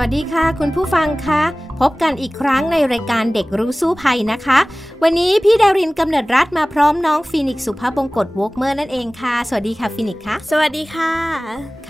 สวัสดีค่ะ คุณผู้ฟังคะพบกันอีกครั้งในรายการเด็กรู้สู้ภัยนะคะ วันนี้พี่ดารินกำเนิดรัฐมาพร้อมน้องฟินิกสุภาพบงกตวอกเมอร์นั่นเองค่ะ สวัสดีค่ะฟินิกค่ะ สวัสดีค่ะ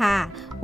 ค่ะ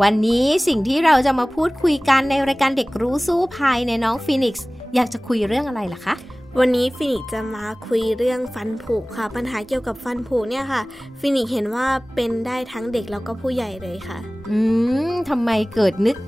วันนี้สิ่งที่เราจะมาพูดคุยกันในรายการเด็กรู้สู้ภัยในน้องฟินิกส์อยากจะคุยเรื่องอะไรล่ะคะวันนี้ฟินิกจะมาคุยเรื่องฟันผุค่ะ ปัญหาเกี่ยวกับฟันผุเนี่ยค่ะ ฟินิกเห็นว่าเป็นได้ทั้งเด็กแล้วก็ผู้ใหญ่เลยค่ะ อืมทำไมเกิดนึก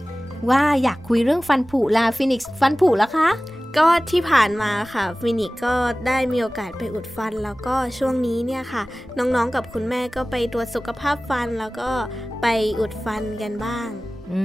ว่าอยากคุยเรื่องฟันผุล่ะฟินิกส์ฟันผุแล้วคะ ก็ที่ผ่านมาค่ะฟินิกก็ได้มีโอกาสไปอุดฟัน แล้วก็ช่วงนี้เนี่ยค่ะ น้องๆกับคุณแม่ก็ไปตรวจสุขภาพฟันแล้วก็ไปอุดฟันกันบ้าง อื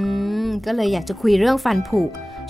ม ก็เลยอยากจะคุยเรื่องฟันผุ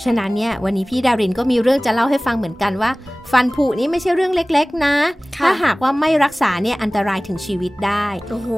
ฉะนั้นเนี่ยวันนี้พี่ดารินก็มีเรื่องจะเล่าให้ฟังเหมือนกันว่า ฟันผุนี้ไม่ใช่เรื่องเล็กๆ นะ ถ้าหากว่าไม่รักษาเนี่ยอันตรายถึงชีวิตได้โอ้โห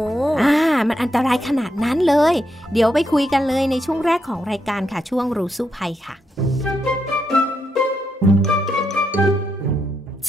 อ่ามันอันตรายขนาดนั้นเลย เดี๋ยวไปคุยกันเลยในช่วงแรกของรายการค่ะช่วงรู้สู้ภัยค่ะ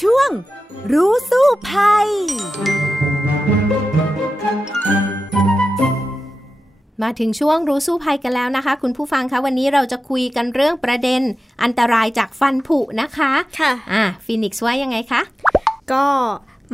ช่วงรู้สู้ภัย มาถึงช่วงรู้สู้ภัยกันแล้วนะคะ คุณผู้ฟังคะวันนี้เราจะคุยกันเรื่องประเด็นอันตรายจากฟันผุนะคะ ค่ะ อ่าฟินิกส์ว่ายังไงคะ ก็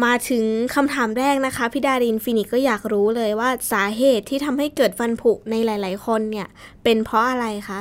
มาถึงคำถามแรกนะคะ พี่ดารินฟินิกก็อยากรู้เลยว่าสาเหตุที่ทำให้เกิดฟันผุในหลาย ๆ คนเนี่ย เป็นเพราะอะไรคะ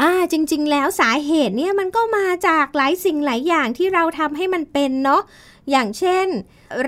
อ่าจริง ๆ แล้วสาเหตุเนี่ยมันก็มาจากหลายสิ่งหลายอย่างที่เราทำให้มันเป็นเนาะอย่างเช่น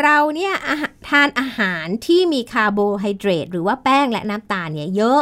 เราเนี่ยทานอาหารที่มีคาร์โบไฮเดรตหรือว่าแป้งและน้ำตาลเนี่ยเยอะ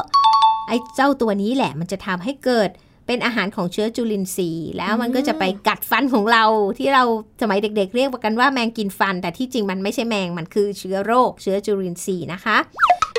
ไอ้เจ้าตัวนี้แหละมันจะทำให้เกิดเป็นอาหารของเชื้อจุลินทรีย์ แล้วมันก็จะไปกัดฟันของเราที่เราสมัยเด็กๆ เรียกกันว่าแมงกินฟัน แต่ที่จริงมันไม่ใช่แมงมันคือเชื้อโรค เชื้อจุลินทรีย์นะคะ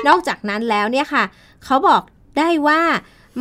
นอกจากนั้นแล้วเนี่ยค่ะ เขาบอกได้ว่า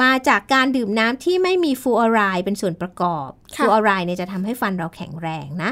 มาจากการดื่มน้ำที่ไม่มีฟูออไรด์เป็นส่วนประกอบฟูออไรด์เนี่ยจะทำให้ฟันเราแข็งแรงนะ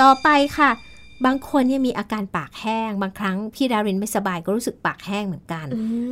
ต่อไปค่ะ บางคนเนี่ยมีอาการปากแห้ง บางครั้งพี่ดารินไม่สบายก็รู้สึกปากแห้งเหมือนกัน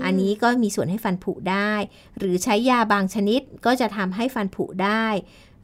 อันนี้ก็มีส่วนให้ฟันผุได้ หรือใช้ยาบางชนิดก็จะทำให้ฟันผุได้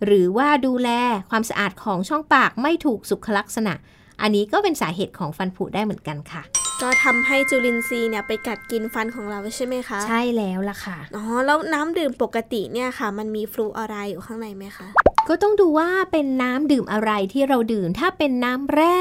หรือว่าดูแลความสะอาดของช่องปากไม่ถูกสุขลักษณะ อันนี้ก็เป็นสาเหตุของฟันผุได้เหมือนกันค่ะก็ทำให้จุลินทรีย์เนี่ยไปกัดกินฟันของเราใช่ไหมคะ ใช่แล้วล่ะค่ะ อ๋อ แล้วน้ำดื่มปกติเนี่ยค่ะ มันมีฟลูออไรด์อยู่ข้างในไหมคะ ก็ต้องดูว่าเป็นน้ำดื่มอะไรที่เราดื่ม ถ้าเป็นน้ำแร่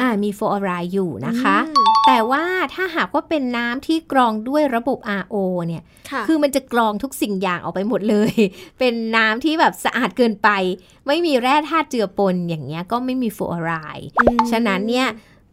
อ่ามีฟลูออไรด์อยู่นะคะ แต่ว่าถ้าหากว่าเป็นน้ำที่กรองด้วยระบบ RO เนี่ยคือมันจะกรองทุกสิ่งอย่างออกไปหมดเลย เป็นน้ำที่แบบสะอาดเกินไป ไม่มีแร่ธาตุเจือปนอย่างเงี้ยก็ไม่มีฟลูออไรด์ฉะนั้นเนี่ย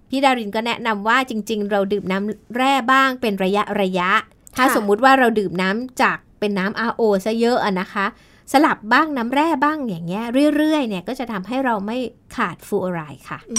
พี่ดารินก็แนะนำว่าจริง ๆ เราดื่มน้ำแร่บ้างเป็นระยะระยะ ถ้าสมมุติว่าเราดื่มน้ำจากเป็นน้ำ RO ซะเยอะอะนะคะ สลับบ้างน้ำแร่บ้างอย่างเงี้ยเรื่อยๆเนี่ยก็จะทำให้เราไม่ขาดฟูออไรด์ค่ะอื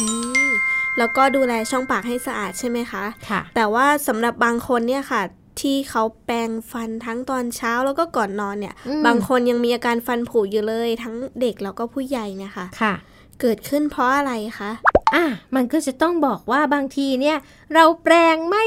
มแล้วก็ดูแลช่องปากให้สะอาดใช่ไหมคะค่ะ แต่ว่าสำหรับบางคนเนี่ยค่ะที่เขาแปรงฟันทั้งตอนเช้าแล้วก็ก่อนนอนเนี่ย บางคนยังมีอาการฟันผุอยู่เลย ทั้งเด็กแล้วก็ผู้ใหญ่เนี่ยค่ะค่ะ เกิดขึ้นเพราะอะไรคะอะมันก็จะต้องบอกว่าบางทีเนี่ย เราแปรงไม่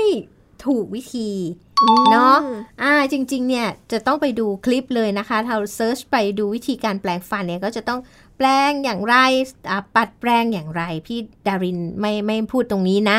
ถูกวิธี เนาะอ่าจริง ๆ เนี่ยจะต้องไปดูคลิปเลยนะคะเราเซิร์ชไปดูวิธีการแปลงฟันเนี่ยก็จะต้องแปลงอย่างไรปัดแปลงอย่างไร พี่ดารินไม่ไม่พูดตรงนี้นะ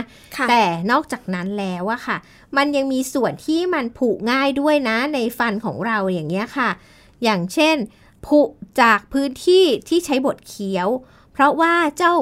แต่นอกจากนั้นแล้วอะค่ะ มันยังมีส่วนที่มันผุง่ายด้วยนะในฟันของเราอย่างเงี้ยค่ะ อย่างเช่น ผุจากพื้นที่ที่ใช้บดเคี้ยว เพราะว่าเจ้า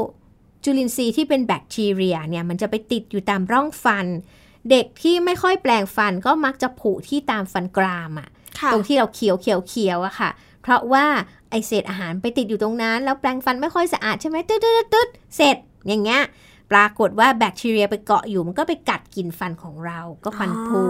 จุลินทรีย์ที่เป็นแบคทีเรียเนี่ยมันจะไปติดอยู่ตามร่องฟัน เด็กที่ไม่ค่อยแปลงฟันก็มักจะผุที่ตามฟันกรามอะ่ะ ตรงที่เราเขียวเขียวเขียวอะค่ะ เพราะว่าไอเศษอาหารไปติดอยู่ตรงนั้น แล้วแปลงฟันไม่ค่อยสะอาดใช่ไหมตึ๊ดตึ๊ดตึ๊ดเสร็จอย่างเงี้ยปรากฏว่าแบคทีเรียไปเกาะอยู่มันก็ไปกัดกินฟันของเราก็ฟันผุ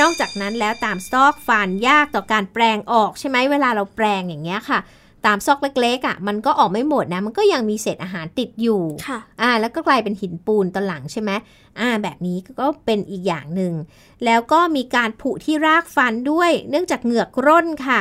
นอกจากนั้นแล้วตามซอกฟันยากต่อการแปลงออกใช่ไหมเวลาเราแปลงอย่างเงี้ยค่ะ ตามซอกเล็กๆอะ่ะมันก็ออกไม่หมดนะ มันก็ยังมีเศษอาหารติดอยู่ค่ะอ่า แล้วก็กลายเป็นหินปูนตอนหลังใช่ไหมอ่า แบบนี้ก็เป็นอีกอย่างหนึ่ง แล้วก็มีการผุที่รากฟันด้วย เนื่องจากเหงือกร่นค่ะ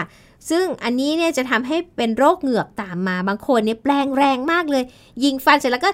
ซึ่งอันนี้เนี่ยจะทำให้เป็นโรคเหงือกตามมา บางคนเนี่ยแปลงแรงมากเลย ยิงฟันเสร็จแล้วก็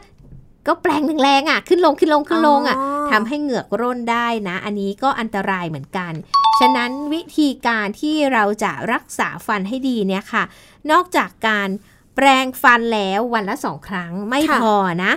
ก็แปลงแรงๆอะ ขึ้นลงขึ้นลงขึ้นลงอะทำให้เหงือกร่นได้นะ อันนี้ก็อันตรายเหมือนกัน ฉะนั้นวิธีการที่เราจะรักษาฟันให้ดีเนี่ยค่ะ นอกจากการแปรงฟันแล้ววันละสองครั้งไม่พอนะ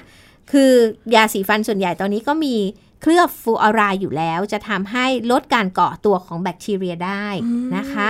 คือยาสีฟันส่วนใหญ่ตอนนี้ก็มีเคลือบฟูออไรด์อยู่แล้ว จะทำให้ลดการเกาะตัวของแบคทีเรียได้นะคะ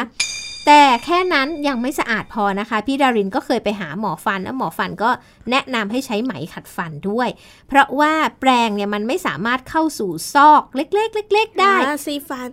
แต่แค่นั้นยังไม่สะอาดพอนะคะ พี่ดารินก็เคยไปหาหมอฟัน แล้วหมอฟันก็แนะนำให้ใช้ไหมขัดฟันด้วย เพราะว่าแปรงเนี่ยมันไม่สามารถเข้าสู่ซอกเล็กๆเล็กๆได้ซีฟัน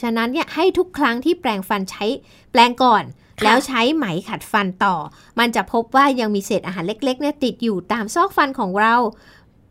ฉะนั้นเนี่ยให้ทุกครั้งที่แปรงฟันใช้แปรงก่อนแล้วใช้ไหมขัดฟันต่อ มันจะพบว่ายังมีเศษอาหารเล็กๆเนี่ยติดอยู่ตามซอกฟันของเรา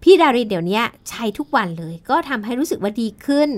พี่ดารินเดี๋ยวนี้ใช้ทุกวันเลย ก็ทำให้รู้สึกว่าดีขึ้น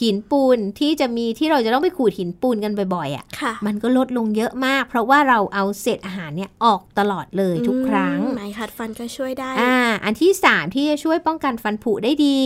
หินปูนที่จะมีที่เราจะต้องไปขูดหินปูนกันบ่อยๆอะ่ะ มันก็ลดลงเยอะมาก เพราะว่าเราเอาเศษอาหารเนี่ยออกตลอดเลยทุกครั้งไหมขัดฟันก็ช่วยได้อ่าอันที่ 3 ที่จะช่วยป้องกันฟันผุได้ดี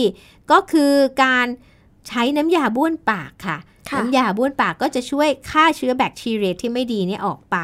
ก็คือการใช้น้ำยาบ้วนปากค่ะน้ำยาบ้วนปากก็จะช่วยฆ่าเชื้อแบคทีเรียที่ไม่ดีเนี่ยออกไป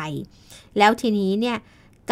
แล้วทีนี้เนี่ย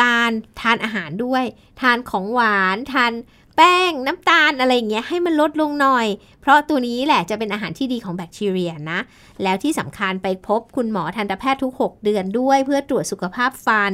การทานอาหารด้วย ทานของหวานทานแป้งน้ำตาลอะไรเงี้ยให้มันลดลงหน่อย เพราะตัวนี้แหละจะเป็นอาหารที่ดีของแบคทีเรียนะ แล้วที่สำคัญไปพบคุณหมอทันตแพทย์ทุก 6 เดือนด้วย เพื่อตรวจสุขภาพฟัน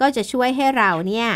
ก็จะช่วยให้เราเนี่ย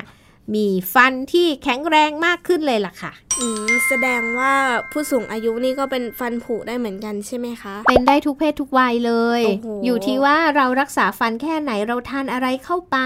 มีฟันที่แข็งแรงมากขึ้นเลยล่ะค่ะ อืม แสดงว่าผู้สูงอายุนี่ก็เป็นฟันผุได้เหมือนกันใช่ไหมคะ เป็นได้ทุกเพศทุกวัยเลยอยู่ที่ว่าเรารักษาฟันแค่ไหนเราทานอะไรเข้าไป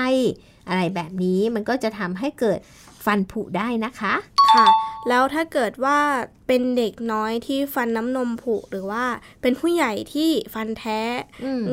อะไรแบบนี้มันก็จะทำให้เกิดฟันผุได้นะคะค่ะ แล้วถ้าเกิดว่าเป็นเด็กน้อยที่ฟันน้ำนมผุหรือว่าเป็นผู้ใหญ่ที่ฟันแท้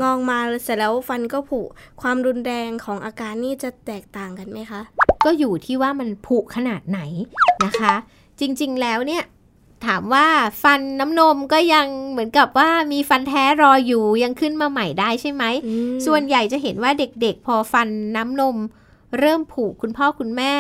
งองมาเสร็จแล้วฟันก็ผุ ความรุนแรงของอาการนี่จะแตกต่างกันไหมคะ ก็อยู่ที่ว่ามันผุขนาดไหนนะคะ จริงๆแล้วเนี่ยถามว่าฟันน้ำนมก็ยังเหมือนกับว่ามีฟันแท้รออยู่ยังขึ้นมาใหม่ได้ใช่ไหมมส่วนใหญ่จะเห็นว่าเด็กๆ พอฟันน้ำนม เริ่มผุคุณพ่อคุณแม่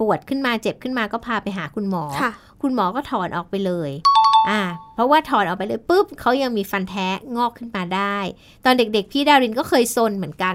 ปวดขึ้นมาเจ็บขึ้นมาก็พาไปหาคุณหมอ คุณหมอก็ถอนออกไปเลย อ่าเพราะว่าถอนออกไปเลยปุ๊บเขายังมีฟันแท้งอกขึ้นมาได้ ตอนเด็กๆ พี่ดารินก็เคยซนเหมือนกัน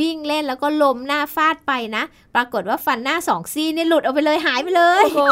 วิ่งเล่นแล้วก็ล้มหน้าฟาดไปนะ ปรากฏว่าฟันหน้าสองซี่นี่หลุดออกไปเลยหายไปเลยโอ้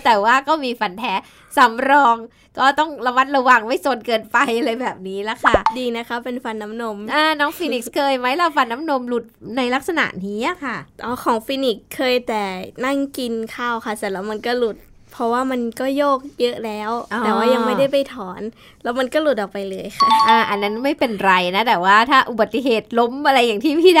แต่ว่าก็มีฟันแท้สำรอง ก็ต้องระมัดระวังไม่ซนเกินไปอะไรแบบนี้ละค่ะ ดีนะคะเป็นฟันน้ำนมอ่าน้องฟินิกซ์เคยไหมเราฟันน้ำนมหลุดในลักษณะนี้ค่ะอ๋อของฟินิกซ์เคยแต่นั่งกินข้าวค่ะเสร็จแล้วมันก็หลุด เพราะว่ามันก็โยกเยอะแล้ว แต่ว่ายังไม่ได้ไปถอน แล้วมันก็หลุดออกไปเลยค่ะ อ่า อันนั้นไม่เป็นไรนะ แต่ว่าถ้าอุบัติเหตุล้มอะไรอย่างที่พี่ด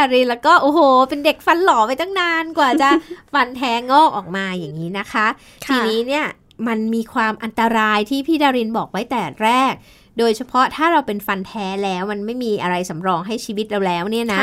ารินแล้วก็โอ้โห เป็นเด็กฟันหล่อไปตั้งนานกว่าจะฟันแทงงอกออกมาอย่างนี้นะคะ ทีนี้เนี่ยมันมีความอันตรายที่พี่ดารินบอกไว้แต่แรก โดยเฉพาะถ้าเราเป็นฟันแท้แล้วมันไม่มีอะไรสำรองให้ชีวิตเราแล้วเนี่ยนะ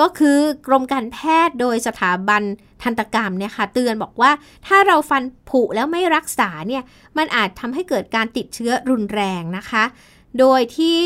ก็คือกรมการแพทย์โดยสถาบันทันตกรรมเนี่ยค่ะเตือนบอกว่าถ้าเราฟันผุแล้วไม่รักษาเนี่ยมันอาจทำให้เกิดการติดเชื้อรุนแรงนะคะ โดยที่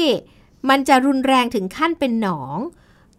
มันจะรุนแรงถึงขั้นเป็นหนอง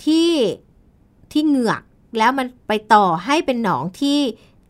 ที่ที่เหงือก แล้วมันไปต่อให้เป็นหนองที่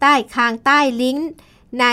ใต้คางใต้ลิ้นใน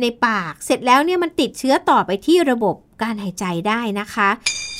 ในปากเสร็จแล้วเนี่ยมันติดเชื้อต่อไปที่ระบบการหายใจได้นะคะ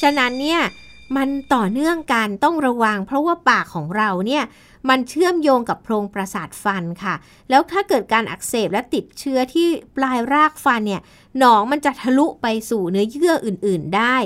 ฉะนั้นเนี่ย มันต่อเนื่องกันต้องระวัง เพราะว่าปากของเราเนี่ยมันเชื่อมโยงกับโพรงประสาทฟันค่ะ แล้วถ้าเกิดการอักเสบและติดเชื้อที่ปลายรากฟันเนี่ยหนองมันจะทะลุไปสู่เนื้อเยื่ออื่น ๆ ได้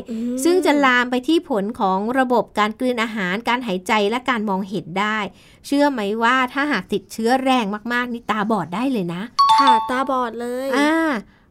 ซึ่งจะลามไปที่ผลของระบบการกลืนอาหาร การหายใจและการมองเห็นได้ เชื่อไหมว่าถ้าหากติดเชื้อแรงมาก ๆ นี่ตาบอดได้เลยนะ ค่ะ ตาบอดเลย อ่า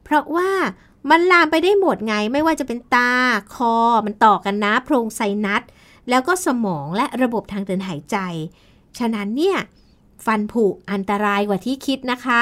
เพราะว่ามันลามไปได้หมดไงไม่ว่าจะเป็นตาคอมันต่อกันนะโพรงไซนัสแล้วก็สมองและระบบทางเดินหายใจ ฉะนั้นเนี่ย ฟันผุอันตรายกว่าที่คิดนะคะ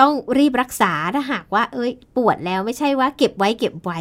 ต้องรีบรักษาถ้าหากว่า เอ้ย ปวดแล้วไม่ใช่ว่าเก็บไว้เก็บไว้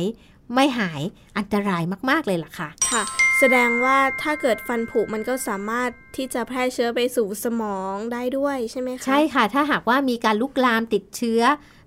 ไม่หายอันตรายมากๆเลยล่ะค่ะ ค่ะ แสดงว่าถ้าเกิดฟันผุมันก็สามารถที่จะแพร่เชื้อไปสู่สมองได้ด้วยใช่ไหมคะ ใช่ค่ะ ถ้าหากว่ามีการลุกลามติดเชื้อ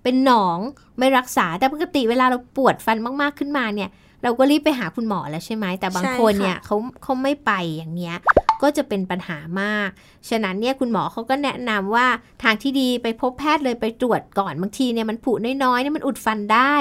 เป็นหนองไม่รักษาแต่ปกติเวลาเราปวดฟันมากๆขึ้นมาเนี่ย เราก็รีบไปหาคุณหมอแล้วใช่ไหมแต่บางคนเนี่ยเขาเขาไม่ไปอย่างเงี้ยก็จะเป็นปัญหามาก ฉะนั้นเนี่ยคุณหมอเขาก็แนะนำว่าทางที่ดีไปพบแพทย์เลยไปตรวจก่อนบางทีเนี่ยมันผุน้อยๆเนี่ยมันอุดฟันได้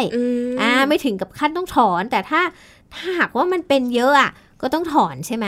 อ่าไม่ถึงกับขั้นต้องถอน แต่ถ้าถ้าหากว่ามันเป็นเยอะอะก็ต้องถอนใช่ไหม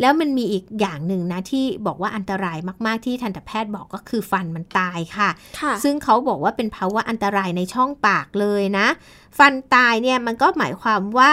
แล้วมันมีอีกอย่างหนึ่งนะที่บอกว่าอันตรายมากๆที่ทันตแพทย์บอกก็คือฟันมันตายค่ะค่ะซึ่งเขาบอกว่าเป็นภาวะอันตรายในช่องปากเลยนะ ฟันตายเนี่ยมันก็หมายความว่า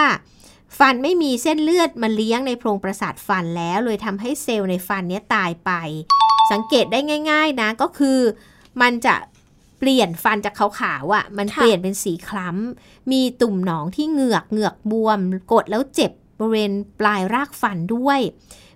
ฟันไม่มีเส้นเลือดมาเลี้ยงในโพรงประสาทฟันแล้วเลยทำให้เซลล์ในฟันเนี้ยตายไป สังเกตได้ง่าย ๆนะก็คือ มันจะเปลี่ยนฟันจากขาวๆอะ่ะ มันค่ะเปลี่ยนเป็นสีคล้ำมีตุ่มหนองที่เหงือกเหงือกบวม กดแล้วเจ็บ บริเวณปลายรากฟันด้วย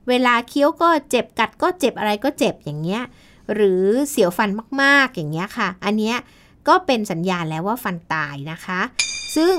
เวลาเคี้ยวก็เจ็บกัดก็เจ็บอะไรก็เจ็บอย่างเงี้ย หรือเสียวฟันมากๆอย่างเงี้ยค่ะ อันเนี้ยก็เป็นสัญญาณแล้วว่าฟันตายนะคะ ซึ่ง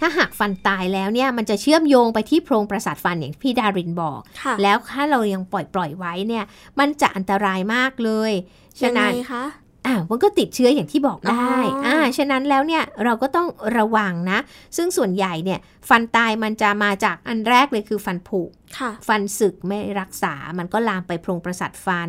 ถ้าหากฟันตายแล้วเนี่ยมันจะเชื่อมโยงไปที่โพรงประสาทฟันอย่างที่พี่ดารินบอกค่ะแล้วถ้าเรายังปล่อยปล่อยๆไว้เนี่ย มันจะอันตรายมากเลยฉะยังไงนั้นคะ อ่ามันก็ติดเชื้ออย่างที่บอกได้อ๋ออ่อ่าฉะนั้นแล้วเนี่ยเราก็ต้องระวังนะ ซึ่งส่วนใหญ่เนี่ยฟันตายมันจะมาจากอันแรกเลยคือฟันผุค่ะฟันสึกไม่รักษา มันก็ลามไปโพรงประสาทฟัน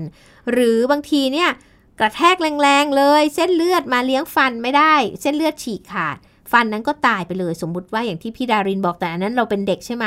หรือบางทีเนี่ยกระแทกแรงๆเลย เส้นเลือดมาเลี้ยงฟันไม่ได้ เส้นเลือดฉีกขาด ฟันนั้นก็ตายไปเลย สมมุติว่าอย่างที่พี่ดารินบอกแต่อันนั้นเราเป็นเด็กใช่ไหม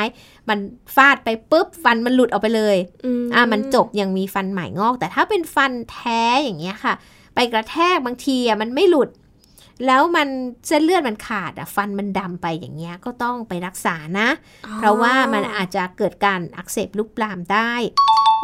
มันฟาดไปปุ๊บ ฟันมันหลุดออกไปเลยอืมอ่ามันจบยังมีฟันใหม่งอก แต่ถ้าเป็นฟันแท้อย่างเงี้ยค่ะ ไปกระแทกบางทีอะมันไม่หลุด แล้วมันเส้นเลือดมันขาดอะฟันมันดำไปอย่างเงี้ยก็ต้องไปรักษานะอ๋อเพราะว่ามันอาจจะเกิดการอักเสบลุกลามได้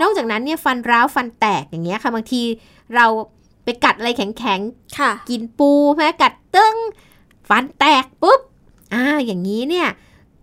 นอกจากนั้นเนี่ยฟันร้าวฟันแตกอย่างเงี้ยค่ะบางทีเราไปกัดอะไรแข็งค่ะๆกินปูแม้กัดตึ้งฟันแตกปุ๊บอ่าอย่างนี้เนี่ย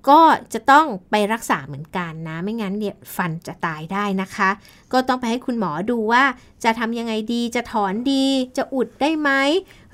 ก็จะต้องไปรักษาเหมือนกันนะ ไม่งั้นเนี่ยฟันจะตายได้นะคะ ก็ต้องไปให้คุณหมอดูว่าจะทำยังไงดีจะถอนดี จะอุดได้ไหม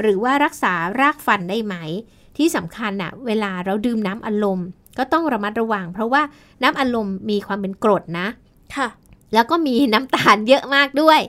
หรือว่ารักษารากฟันได้ไหม ที่สำคัญน่ะเวลาเราดื่มน้ำอัดลมก็ต้องระมัดระวัง เพราะว่าน้ำอัดลมมีความเป็นกรดนะค่ะ แล้วก็มีน้ำตาลเยอะมากด้วย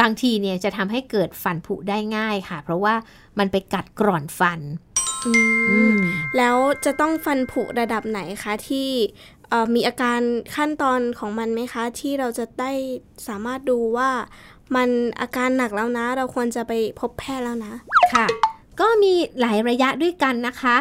บางทีเนี่ยจะทำให้เกิดฟันผุได้ง่ายค่ะ เพราะว่ามันไปกัดกร่อนฟันอือืมม แล้วจะต้องฟันผุระดับไหนคะที่เอ่อมีอาการขั้นตอนของมันไหมคะ ที่เราจะได้สามารถดูว่ามันอาการหนักแล้วนะ เราควรจะไปพบแพทย์แล้วนะ ค่ะ ก็มีหลายระยะด้วยกันนะคะ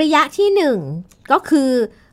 ระยะที่หนึ่งก็คือ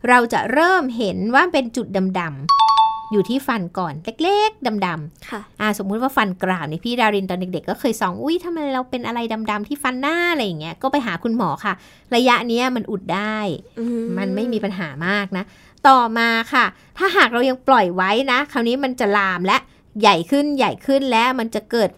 เราจะเริ่มเห็นว่าเป็นจุดดำๆ อยู่ที่ฟันก่อนเล็กๆดำๆค่ะอ่าสมมุติว่าฟันกราวนี่พี่ดารินตอนเด็กๆ ก็เคยส่องอุ้ยทำไมเราเป็นอะไรดำๆที่ฟันหน้าอะไรอย่างเงี้ยก็ไปหาคุณหมอค่ะ ระยะเนี้ยมันอุดได้อืมันไม่มีปัญหามากนะ ต่อมาค่ะ ถ้าหากเรายังปล่อยไว้นะ คราวนี้มันจะลามและใหญ่ขึ้นใหญ่ขึ้นและมันจะเกิด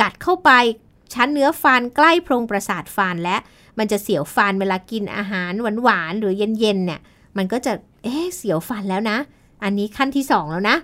กัดเข้าไปชั้นเนื้อฟันใกล้โพรงประสาทฟันและมันจะเสียวฟันเวลากินอาหารหวานๆหรือเย็นๆเนี่ย มันก็จะเอ๊ะเสียวฟันแล้วนะ อันนี้ขั้นที่สองแล้วนะ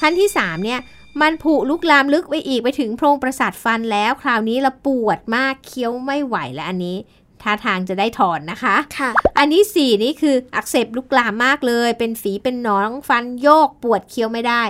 ขั้นที่สามเนี่ยมันผุลุกลามลึกไปอีกไปถึงโพรงประสาทฟันแล้ว คราวนี้เราปวดมากเคี้ยวไม่ไหวแล้วอันนี้ท่าทางจะได้ถอนนะคะค่ะ อันที่สี่นี่คืออักเสบลุกลามมากเลย เป็นฝีเป็นหนองฟันโยกปวดเคี้ยวไม่ได้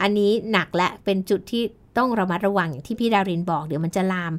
อันนี้หนักและเป็นจุดที่ต้องระมัดระวังอย่างที่พี่ดารินบอกเดี๋ยวมันจะลาม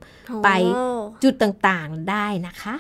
ไปโอ้จุดต่างๆได้นะคะ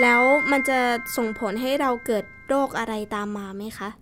แล้วมันจะส่งผลให้เราเกิดโรคอะไรตามมาไหมคะอ่า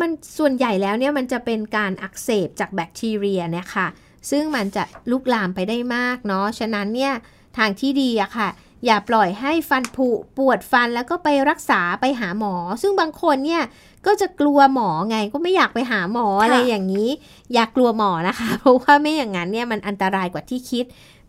มันส่วนใหญ่แล้วเนี่ยมันจะเป็นการอักเสบจากแบคทีเรียเนี่ยค่ะซึ่งมันจะลุกลามไปได้มากเนาะ ฉะนั้นเนี่ยทางที่ดีอะค่ะ อย่าปล่อยให้ฟันผุปวดฟันแล้วก็ไปรักษาไปหาหมอ ซึ่งบางคนเนี่ยก็จะกลัวหมอไงก็ไม่อยากไปหาหมอค่ะอะไรอย่างนี้ อย่ากกลัวหมอนะคะ เพราะว่าไม่อย่างนั้นเนี่ยมันอันตรายกว่าที่คิด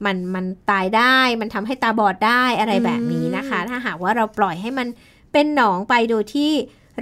มันมันตายได้ มันทำให้ตาบอดได้อะไรแบบนี้นะคะ ถ้าหากว่าเราปล่อยให้มันเป็นหนองไปโดยที่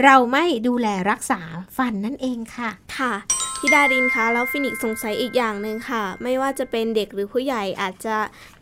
เราไม่ดูแลรักษาฟันนั่นเองค่ะ ค่ะพี่ดารินคะแล้วฟินิกซ์สงสัยอีกอย่างหนึ่งค่ะ ไม่ว่าจะเป็นเด็กหรือผู้ใหญ่อาจจะ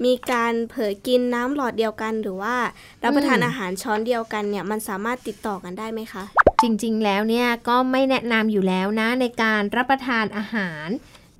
มีการเผลอกินน้ำหลอดเดียวกัน หรือว่ารับประทานอืมอาหารช้อนเดียวกันเนี่ยมันสามารถติดต่อกันได้ไหมคะ จริงๆ แล้วเนี่ยก็ไม่แนะนำอยู่แล้วนะในการรับประทานอาหาร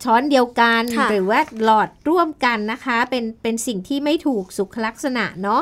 ช้อนเดียวกันค่ะหรือว่าหลอดร่วมกันนะคะ เป็นเป็นสิ่งที่ไม่ถูกสุขลักษณะเนาะ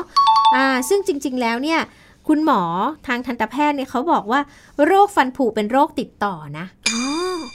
อ่าซึ่งจริง ๆ แล้วเนี่ย คุณหมอทางทันตแพทย์เนี่ยเขาบอกว่า โรคฟันผุเป็นโรคติดต่อนะอ๋อ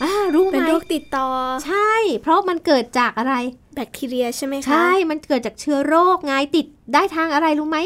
อ่ารู้ไหมเป็นโรคติดต่อ ใช่ เพราะมันเกิดจากอะไร แบคทีเรียใช่ไหมคะ ใช่ มันเกิดจากเชื้อโรคไงติดได้ทางอะไรรู้ไหม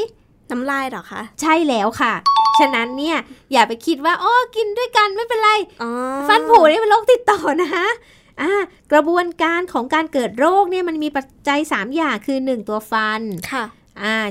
น้ำลายเหรอคะ ใช่แล้วค่ะ ฉะนั้นเนี่ยอย่าไปคิดว่าอ๋อกินด้วยกันไม่เป็นไรอ๋อฟันผุนี่เป็นโรคติดต่อนะคะอ่ากระบวนการของการเกิดโรคเนี่ยมันมีปัจจัย 3 อย่างคือ 1 ตัวฟันค่ะอ่า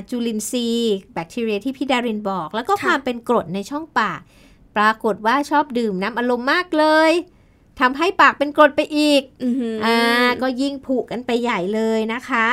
จุลินทรีย์แบคทีเรียที่พี่ดารินบอก แล้วก็ค่ะความเป็นกรดในช่องปาก ปรากฏว่าชอบดื่มน้ำอารมณ์มากเลยทำให้ปากเป็นกรดไปอีกอ่าก็ยิ่งผุกันไปใหญ่เลยนะคะ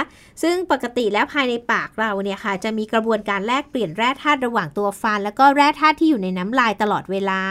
ซึ่งปกติแล้วภายในปากเราเนี่ยค่ะ จะมีกระบวนการแลกเปลี่ยนแร่ธาตุระหว่างตัวฟัน แล้วก็แร่ธาตุที่อยู่ในน้ำลายตลอดเวลา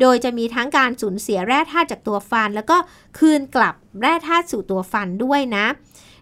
โดยจะมีทั้งการสูญเสียแร่ธาตุจากตัวฟัน แล้วก็คืนกลับแร่ธาตุสู่ตัวฟันด้วยนะ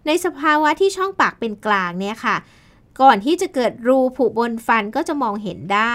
ในสภาวะที่ช่องปากเป็นกลางเนี่ยค่ะ ก่อนที่จะเกิดรูผุบนฟันก็จะมองเห็นได้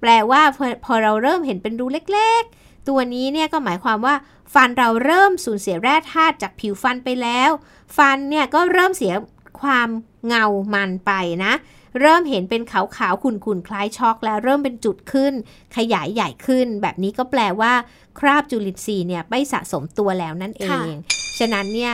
แปลว่าพอพอเราเริ่มเห็นเป็นรูเล็กๆ ตัวนี้เนี่ยก็หมายความว่า ฟันเราเริ่มสูญเสียแร่ธาตุจากผิวฟันไปแล้ว ฟันเนี่ยก็เริ่มเสียความเงามันไปนะ เริ่มเห็นเป็นขาวๆขุ่นๆคล้ายช็อก แล้วเริ่มเป็นจุดขึ้น ขยายใหญ่ขึ้น แบบนี้ก็แปลว่า คราบจุลินทรีย์เนี่ยไม่สะสมตัวแล้วนั่นเอง ฉะนั้นเนี่ย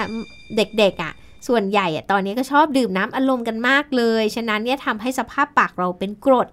เด็กๆอะ่ะ ส่วนใหญ่อะตอนนี้ก็ชอบดื่มน้ำอารมณ์กันมากเลย ฉะนั้นเนี่ยทำให้สภาพปากเราเป็นกรด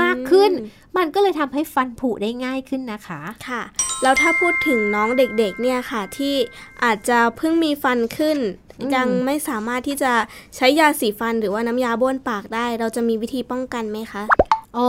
มากขึ้น มันก็เลยทำให้ฟันผุได้ง่ายขึ้นนะคะ ค่ะ แล้วถ้าพูดถึงน้องเด็กๆ เนี่ยค่ะ ที่อาจจะเพิ่งมีฟันขึ้น ยังไม่สามารถที่จะใช้ยาสีฟันหรือว่าน้ำยาบ้วนปากได้ เราจะมีวิธีป้องกันไหมคะโอ้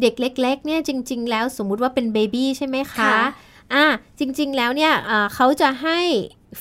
เด็กเล็ก ๆ เนี่ยจริง ๆ แล้วสมมุติว่าเป็นเบบี้ใช่ไหมคะอ่าจริง ๆ แล้วเนี่ยเขาจะให้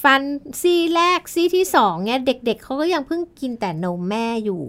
ฟันซี่แรกซี่ที่สองเนี่ยเด็ก ๆเขาก็ยังเพิ่งกินแต่นมแม่อยู่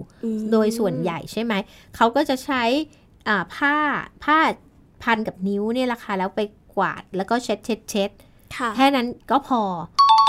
โดยส่วนใหญ่ใช่ไหม เขาก็จะใช้ผ้าผ้าพันกับนิ้วเนี่ยแหละค่ะแล้วไปกวาดแล้วก็เช็ดเช็ดเช็ดแค่นั้นก็พอ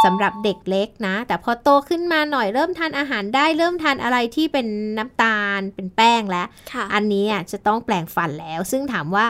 สำหรับเด็กเล็กนะ แต่พอโตขึ้นมาหน่อยเริ่มทานอาหารได้เริ่มทานอะไรที่เป็นน้ำตาลเป็นแป้งแล้ว อันนี้จะต้องแปลงฟันแล้ว ซึ่งถามว่า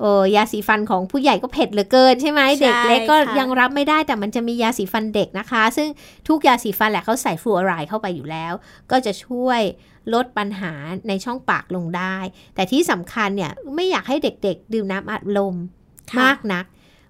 เออยาสีฟันของผู้ใหญ่ก็เผ็ดเหลือเกินใช่ไหมเด็กเล็กก็ยังรับไม่ได้แต่มันจะมียาสีฟันเด็กนะคะ ซึ่งทุกยาสีฟันแหละเขาใส่ฟลูออไรด์เข้าไปอยู่แล้ว ก็จะช่วยลดปัญหาในช่องปากลงได้ แต่ที่สำคัญเนี่ยไม่อยากให้เด็กๆ ดื่มน้ำอัดลมมากนัก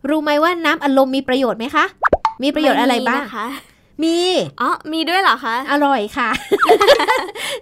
รู้ไหมว่าน้ำอัดลมมีประโยชน์ไหมคะ มีประโยชน์อะไรบ้างคะมีอ๋อมีด้วยเหรอคะ อร่อยค่ะ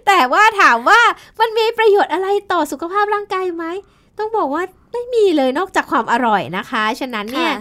แต่ว่าถามว่ามันมีประโยชน์อะไรต่อสุขภาพร่างกายไหม ต้องบอกว่า ไม่มีเลยนอกจากความอร่อยนะคะ ฉะนั้นเนี่ย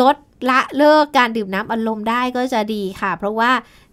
ลดละเลิกการดื่มน้ำอัดลมได้ก็จะดีค่ะ เพราะว่า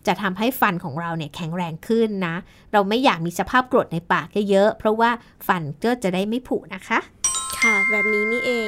จะทำให้ฟันของเราเนี่ยแข็งแรงขึ้นนะ เราไม่อยากมีสภาพกรดในปากเยอะเพราะว่าฟันก็จะได้ไม่ผุนะคะ ค่ะ แบบนี้นี่เอง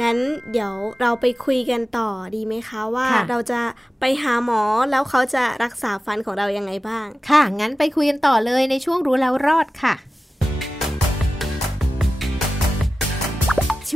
งั้นเดี๋ยวเราไปคุยกันต่อดีไหมคะว่าเราจะไปหาหมอแล้วเขาจะรักษาฟันของเรายังไงบ้าง ค่ะ งั้นไปคุยกันต่อเลยในช่วงรู้แล้วรอดค่ะ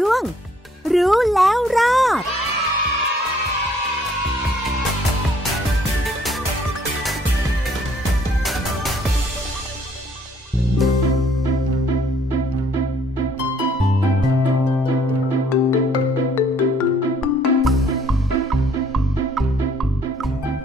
ช่วง รู้แล้วรอด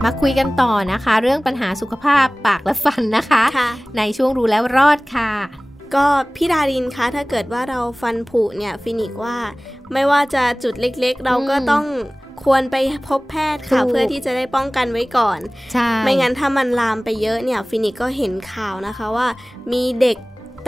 มาคุยกันต่อนะคะ เรื่องปัญหาสุขภาพปากและฟันนะคะคะในช่วงรู้แล้วรอดค่ะ ก็พี่ดารินคะถ้าเกิดว่าเราฟันผุเนี่ยฟินิกว่า ไม่ว่าจะจุดเล็กๆ เราก็ต้องควรไปพบแพทย์ค่ะ เพื่อที่จะได้ป้องกันไว้ก่อนใช่ไม่งั้นถ้ามันลามไปเยอะเนี่ยฟินิกก็เห็นข่าวนะคะว่า มีเด็ก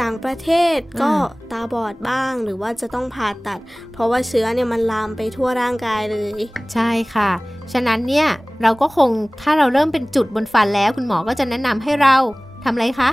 ต่างประเทศก็ตาบอดบ้างหรือว่าจะต้องผ่าตัด เพราะว่าเชื้อเนี่ยมันลามไปทั่วร่างกายเลย ใช่ค่ะ ฉะนั้นเนี่ยเราก็คงถ้าเราเริ่มเป็นจุดบนฟันแล้วคุณหมอก็จะแนะนำให้เราทำอะไรคะ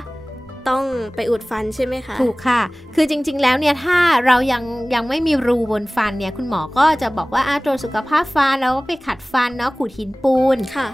ต้องไปอุดฟันใช่ไหมคะ ถูกค่ะ คือจริง ๆ แล้วเนี่ยถ้าเรายังยังไม่มีรูบนฟันเนี่ยคุณหมอก็จะบอกว่าอาตรวจสุขภาพฟันแล้วไปขัดฟันเนาะขูดหินปูนค่ะ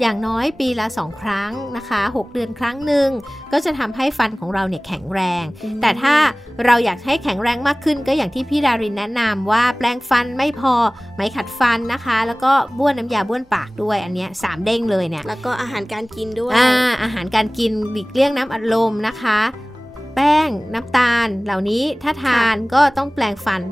อย่างน้อยปีละ 2 ครั้งนะคะ 6 เดือนครั้งหนึ่งก็จะทำให้ฟันของเราเนี่ยแข็งแรง แต่ถ้าเราอยากให้แข็งแรงมากขึ้นก็อย่างที่พี่ดารินแนะนำว่าแปลงฟันไม่พอไม้ขัดฟันนะคะ แล้วก็บ้วนน้ำยาบ้วนปากด้วยอันนี้สามเด้งเลยเนี่ยแล้วก็อาหารการกินด้วยอ่าอาหารการกินหลีกเลี่ยงน้ำอัดลมนะคะ แป้งน้ำตาลเหล่านี้ถ้าทานก็ต้องแปลงฟัน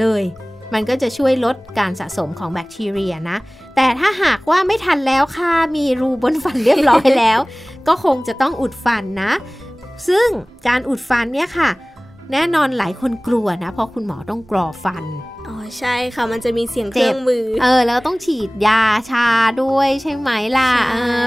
เลย มันก็จะช่วยลดการสะสมของแบคทีเรียนะ แต่ถ้าหากว่าไม่ทันแล้วค่ะ มีรูบนฟันเรียบร้อยแล้ว ก็คงจะต้องอุดฟันนะ ซึ่งการอุดฟันเนี่ยค่ะ แน่นอนหลายคนกลัวนะ เพราะคุณหมอต้องกรอฟัน อ๋อใช่ค่ะ มันจะมีเสียงเครื่องมือ เออ แล้วต้องฉีดยาชาด้วยใช่ไหมล่ะ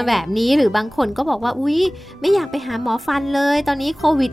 แบบนี้หรือบางคนก็บอกว่าอุ๊ย ไม่อยากไปหาหมอฟันเลย ตอนนี้โควิด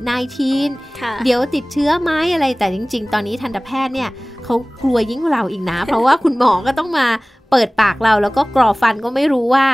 -19 เดี๋ยวติดเชื้อไหมอะไรแต่จริง ๆ ตอนนี้ทันตแพทย์เนี่ยเขากลัวยิ่งเราอีกนะ เพราะว่าคุณหมอก็ต้องมาเปิดปากเราแล้วก็กรอฟันก็ไม่รู้ว่า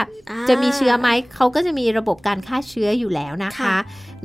จะมีเชื้อไหมเขาก็จะมีระบบการฆ่าเชื้ออยู่แล้วนะคะ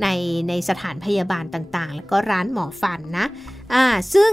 ในในสถานพยาบาลต่างๆ แล้วก็ร้านหมอฟันนะอ่าซึ่ง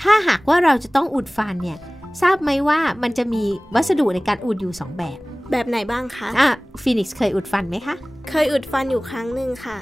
ถ้าหากว่าเราจะต้องอุดฟันเนี่ยทราบไหมว่ามันจะมีวัสดุในการอุดอยู่ 2 แบบ แบบไหนบ้างคะอะฟินิกซ์เคยอุดฟันไหมคะ เคยอุดฟันอยู่ครั้งหนึ่งค่ะ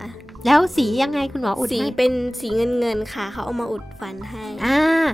แล้วสียังไงคุณหมออุดสีให้เป็นสีเงินเงินๆค่ะ เขาเอามาอุดฟันให้อ่า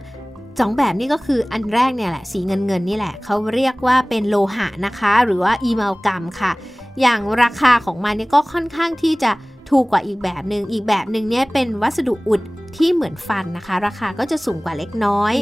สองแบบนี้ก็คืออันแรกเนี่ยแหละ สีเงินเงินๆนี่แหละ เขาเรียกว่าเป็นโลหะนะคะ หรือว่าอีมัลกัมค่ะ อย่างราคาของมันเนี่ยก็ค่อนข้างที่จะ ถูกกว่าอีกแบบหนึ่งอีกแบบหนึ่งเนี่ยเป็นวัสดุอุดที่เหมือนฟันนะคะ ราคาก็จะสูงกว่าเล็กน้อย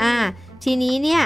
อ่าทีนี้เนี่ย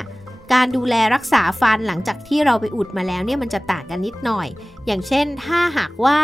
การดูแลรักษาฟันหลังจากที่เราไปอุดมาแล้วเนี่ยมันจะต่างกันนิดหน่อย อย่างเช่นถ้าหากว่า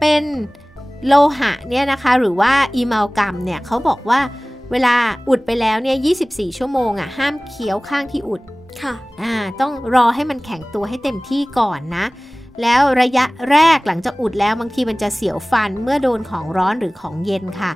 เป็นโลหะเนี่ยนะคะหรือว่าอีมัลกัมเนี่ยเขาบอกว่าเวลาอุดไปแล้วเนี่ย 24 ชั่วโมงอะ่ะ ห้ามเคี้ยวข้างที่อุด ค่ะ อ่า ต้องรอให้มันแข็งตัวให้เต็มที่ก่อนนะ แล้วระยะแรกหลังจากอุดแล้วบางทีมันจะเสียวฟันเมื่อโดนของร้อนหรือของเย็นค่ะ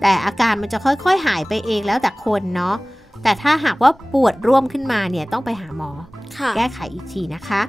แต่อาการมันจะค่อยๆหายไปเองแล้วแต่คนเนาะแต่ถ้าหากว่าปวดร่วมขึ้นมาเนี่ยต้องไปหาหมอค่ะแก้ไขอีกทีนะคะ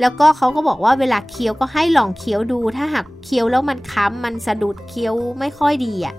แล้วก็เขาก็บอกว่าเวลาเคี้ยวก็ให้ลองเคี้ยวดู ถ้าหากเคี้ยวแล้วมันค้ำมันสะดุดเคี้ยวไม่ค่อยดีอะ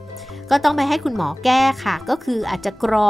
ก็ต้องไปให้คุณหมอแก้ค่ะ ก็คืออาจจะกรอ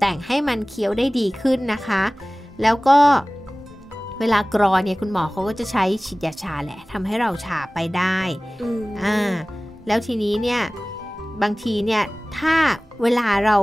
แต่งให้มันเคี้ยวได้ดีขึ้นนะคะ แล้วก็ เวลากรอเนี่ยคุณหมอเขาก็จะใช้ฉีดยาชาแหละทำให้เราชาไปได้อืมอ่าแล้วทีนี้เนี่ยบางทีเนี่ยถ้าเวลาเรา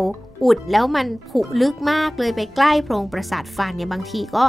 อุดแล้วมันผุลึกมากเลยไปใกล้โพรงประสาทฟันเนี่ยบางทีก็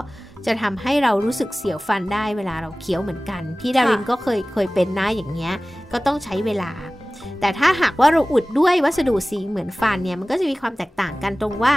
จะทำให้เรารู้สึกเสียวฟันได้เวลาเราเคี้ยวเหมือนกัน พี่ดารินก็เคยเคยเป็นหน้าอย่างเงี้ยก็ต้องใช้เวลา แต่ถ้าหากว่าเราอุดด้วยวัสดุสีเหมือนฟันเนี่ยมันก็จะมีความแตกต่างกันตรงว่า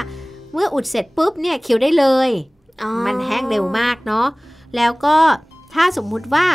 เมื่ออุดเสร็จปุ๊บเนี่ยเคี้ยวได้เลยอ๋อ มันแห้งเร็วมากเนาะแล้วก็ถ้าสมมุติว่า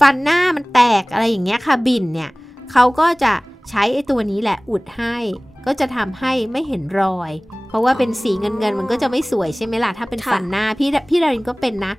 ฟันหน้ามันแตกอะไรอย่างเงี้ยค่ะบินเนี่ยเขาก็จะใช้ไอ้ตัวนี้แหละอุดให้ ก็จะทำให้ไม่เห็นรอย เพราะว่าเป็นสีเงินเงินๆมันก็จะไม่สวยใช่ไหมล่ะถ้าเป็นฟันหน้าพี่พี่ดารินก็เป็นนะ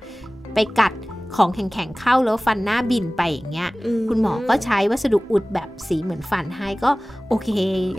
ไปกัด ของแข็งๆเข้าแล้วฟันหน้าบินไปอย่างเงี้ย คุณหมอก็ใช้วัสดุอุดแบบสีเหมือนฟันให้ก็โอเค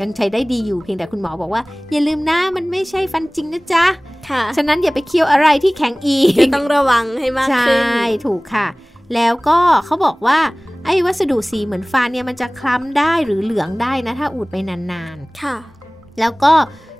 ยังใช้ได้ดีอยู่เพียงแต่คุณหมอบอกว่า อย่าลืมนะมันไม่ใช่ฟันจริงนะจ๊ะค่ะ ฉะนั้นอย่าไปเคี้ยวอะไรที่แข็งอีกก็ต้องระวังให้มากใชขึ้น่ถูกค่ะ แล้วก็เขาบอกว่าไอ้วัสดุสีเหมือนฟันเนี่ยมันจะคล้ำได้หรือเหลืองได้นะ ถ้าอุดไปนานค่ะๆแล้วก็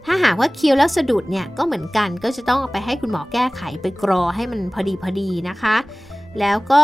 ถ้าหากว่าเคี้ยวแล้วสะดุดเนี่ยก็เหมือนกันก็จะต้องเอาไปให้คุณหมอแก้ไขไปกรอให้มันพอดีพอดีนะคะ แล้วก็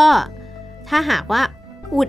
ถ้าหากว่าอุด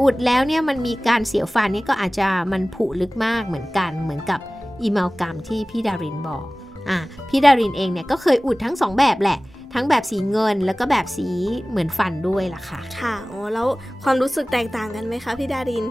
อุดแล้วเนี่ยมันมีการเสียวฟันเนี่ยก็อาจจะมันผุลึกมากเหมือนกันเหมือนกับอีเมลกรรมที่พี่ดารินบอกอะพี่ดารินเองเนี่ยก็เคยอุดทั้งสองแบบแหละ ทั้งแบบสีเงินแล้วก็แบบสีเหมือนฟันด้วยล่ะค่ะ ค่ะโอ้แล้วความรู้สึกแตกต่างกันไหมคะพี่ดาริน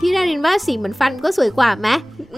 พี่ดารินว่าสีเหมือนฟันก็สวยกว่าไหม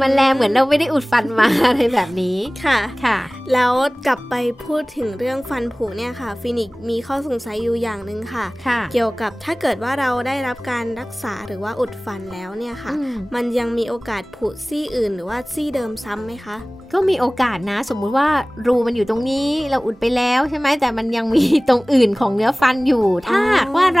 มันแลเหมือนเราไม่ได้อุดฟันมาอะไรแบบนี้ค่ะค่ะ แล้วกลับไปพูดถึงเรื่องฟันผุเนี่ยค่ะ ฟินิกซ์มีข้อสงสัยอยู่อย่างหนึ่งค่ะค่ะ เกี่ยวกับถ้าเกิดว่าเราได้รับการรักษาหรือว่าอุดฟันแล้วเนี่ยค่ะอืมมันยังมีโอกาสผุซี่อื่น หรือว่าซี่เดิมซ้ำไหมคะ ก็มีโอกาสนะ สมมุติว่ารูมันอยู่ตรงนี้เราอุดไปแล้วใช่ไหมแต่มันยังมีตรงอื่นของเนื้อฟันอยู่ ถ้าหากว่าเ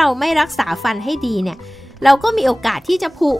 ราไม่รักษาฟันให้ดีเนี่ย เราก็มีโอกาสที่จะผุ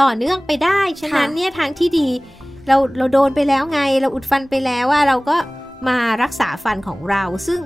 ต่อเนื่องไปได้ ฉะนั้นเนี่ยทางที่ดี เราเราโดนไปแล้วไง เราอุดฟันไปแล้วว่าเราก็มารักษาฟันของเรา ซึ่ง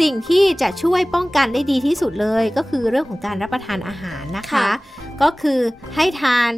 สิ่งที่จะช่วยป้องกันได้ดีที่สุดเลยก็คือเรื่องของการรับประทานอาหารนะคะค่ะก็คือให้ทาน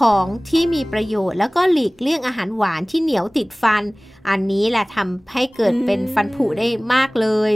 ของที่มีประโยชน์ แล้วก็หลีกเลี่ยงอาหารหวานที่เหนียวติดฟัน อันนี้แหละทำให้เกิดเป็นฟันผุได้มากเลย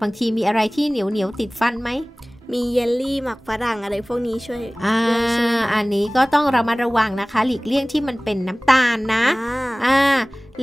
บางทีมีอะไรที่เหนียวเหนียวๆติดฟันไหม มีเยลลี่หมักฝรั่งอะไรพวกนี้ช่วยอ่าด้วยใช่ไหมคะอันนี้ก็ต้องระมัดระวังนะคะ หลีกเลี่ยงที่มันเป็นน้ำตาลนะอ่าอ่า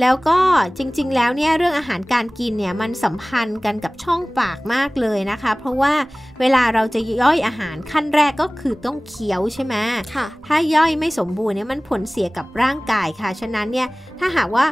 แล้วก็จริงๆ แล้วเนี่ยเรื่องอาหารการกินเนี่ยมันสัมพันธ์กันกับช่องปากมากเลยนะคะ เพราะว่าเวลาเราจะย่อยอาหารขั้นแรกก็คือต้องเคี้ยวใช่ไหมค่ะ ถ้าย่อยไม่สมบูรณ์เนี่ยมันผลเสียกับร่างกายค่ะ ฉะนั้นเนี่ยถ้าหากว่า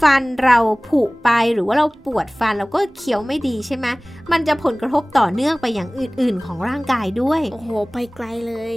ฟันเราผุไปหรือว่าเราปวดฟันเราก็เคี้ยวไม่ดีใช่ไหมมันจะผลกระทบต่อเนื่องไปอย่างอื่น ๆ ของร่างกายด้วย โอ้โห ไปไกลเลย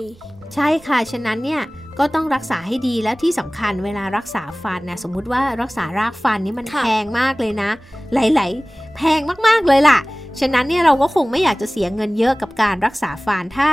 ใช่ค่ะ ฉะนั้นเนี่ยก็ต้องรักษาให้ดีแล้วที่สำคัญเวลารักษาฟันนะสมมุติว่ารักษารากฟันนี่มันค่ะแพงมากเลยนะ หลาย ๆ แพงมากๆเลยล่ะ ฉะนั้นเนี่ยเราก็คงไม่อยากจะเสียเงินเยอะกับการรักษาฟันถ้า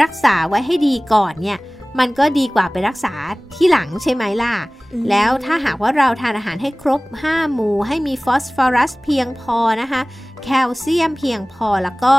รักษาไว้ให้ดีก่อนเนี่ย มันก็ดีกว่าไปรักษาที่หลังใช่ไหมล่ะอืมแล้วถ้าหากว่าเราทานอาหารให้ครบ 5 หมู่ ให้มีฟอสฟอรัสเพียงพอนะคะ แคลเซียมเพียงพอแล้วก็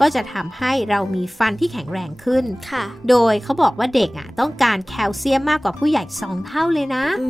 ก็จะทำให้เรามีฟันที่แข็งแรงขึ้น ค่ะ โดยเขาบอกว่าเด็กอะต้องการแคลเซียมมากกว่าผู้ใหญ่2เท่าเลยนะอื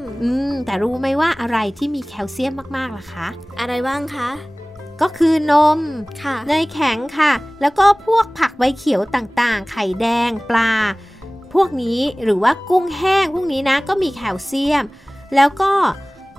มอืมแต่รู้ไหมว่าอะไรที่มีแคลเซียมมากๆล่ะคะ อะไรบ้างคะ ก็คือนมค่ะเนยแข็งค่ะ แล้วก็พวกผักใบเขียวต่างๆ ไข่แดง ปลา พวกนี้หรือว่ากุ้งแห้งพวกนี้นะก็มีแคลเซียม แล้วก็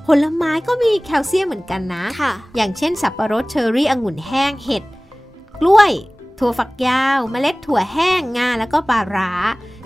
ผลไม้ก็มีแคลเซียมเหมือนกันนะค่ะอย่างเช่นสับปะรดเชอร์รี่องุ่นแห้งเห็ดกล้วยถั่วฝักยาวเมล็ดถั่วแห้งงาแล้วก็ปลาร้า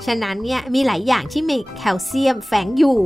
ฉะนั้นเนี่ยมีหลายอย่างที่มีแคลเซียมแฝงอยู่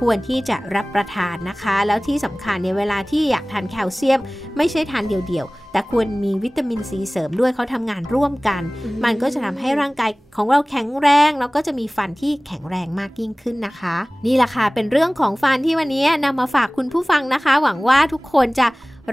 ควรที่จะรับประทานนะคะ แล้วที่สำคัญในยเวลาที่อยากทานแคลเซียม ไม่ใช่ทานเดี่ยวๆ แต่ควรมีวิตามินซีเสริมด้วยเขาทำงานร่วมกันอืมมันก็จะทำให้ร่างกายของเราแข็งแรง แล้วก็จะมีฟันที่แข็งแรงมากยิ่งขึ้นนะคะ นี่แหละค่ะเป็นเรื่องของฟันที่วันนี้นำมาฝากคุณผู้ฟังนะคะ หวังว่าทุกคนจะ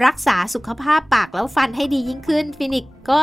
รักษาสุขภาพปากและฟันให้ดียิ่งขึ้นฟินิกก็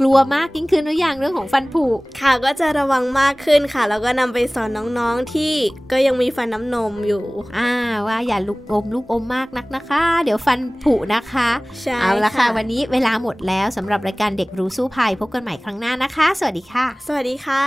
กลัวมากยิ่งขึ้นหรือยังเรื่องของฟันผุค่ะก็จะระวังมากขึ้นค่ะ แล้วก็นำไปสอนน้องๆที่ก็ยังมีฟันน้ำนมอยู่ อ่าว่าอย่าลูกอมลูกอมมากนักนะคะ เดี๋ยวฟันผุนะคะใช่เอาละค่ะ วันนี้เวลาหมดแล้วสำหรับรายการเด็กรู้สู้ภัยพบกันใหม่ครั้งหน้านะคะ สวัสดีค่ะ สวัสดีค่ะ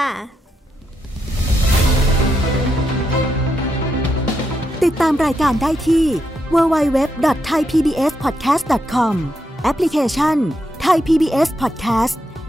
ติดตามรายการได้ที่ www.thaipbspodcast.com แอปพลิเคชัน Thai PBS Podcast